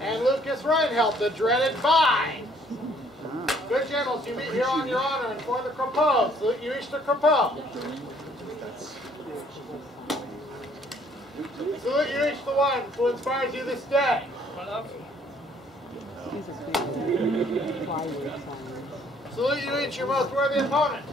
And Lucas Reinhelt, the dreaded Vine. Good generals, you meet here on your honor and for the Crapaud. Salute you each the Crapaud. Salute you each the one who inspires you this day. Salute you each your most worthy opponent.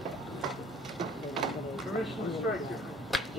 Permission to strike.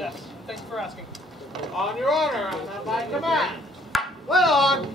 Yes, thanks for asking. On your honor and at my command. Lay on.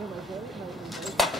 No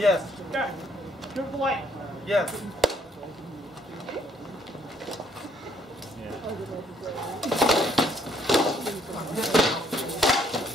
Yes. Okay. The light. Yes.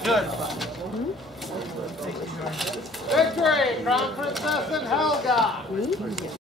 Good. Victory, Crown Princess and Helga.